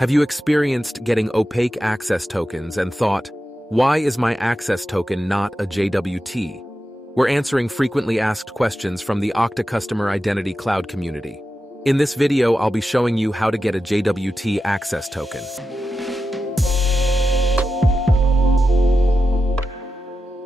Have you experienced getting opaque access tokens and thought, why is my access token not a JWT? We're answering frequently asked questions from the Okta Customer Identity Cloud community. In this video, I'll be showing you how to get a JWT access token.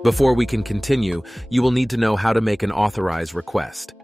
Before we can continue, you will need to know how to make an authorized request.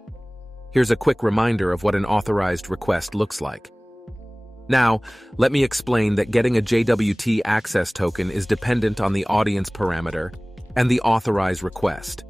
Here's a quick reminder of what an authorized request looks like. Now, let me explain that getting a JWT access token is dependent on the audience parameter and the authorize request.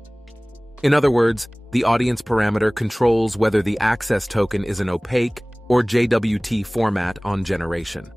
In other words, the audience parameter controls whether the access token is an opaque or JWT format on generation.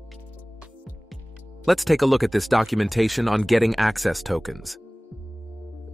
Let's take a look at this documentation on getting access tokens.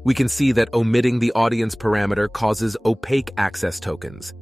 We can see that omitting the audience parameter causes opaque access tokens,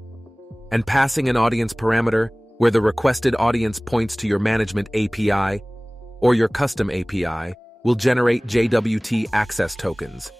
and passing an audience parameter where the requested audience points to your management API or your custom API, will generate JWT access tokens.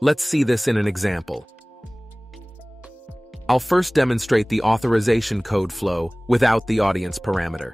Let's see this in an example. I'll first demonstrate the authorization code flow without the audience parameter.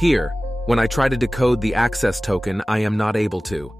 Here, when I try to decode the access token, I am not able to.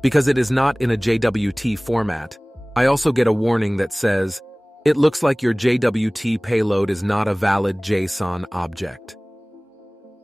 Because it is not in a JWT format, I also get a warning that says, it looks like your JWT payload is not a valid JSON object.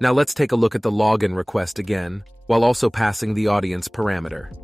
Now let's take a look at the login request again, while also passing the audience parameter.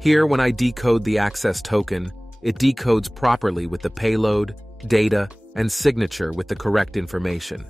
Here, when I decode the access token, it decodes properly with the payload, data, and signature with the correct information.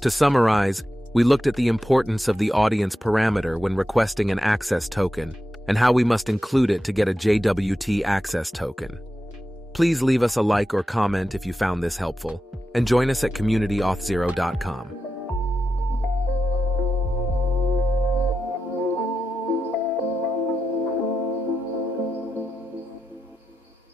To summarize, we looked at the importance of the audience parameter when requesting an access token and how we must include it to get a JWT access token. Please leave us a like or comment if you found this helpful, and join us at communityauth0.com.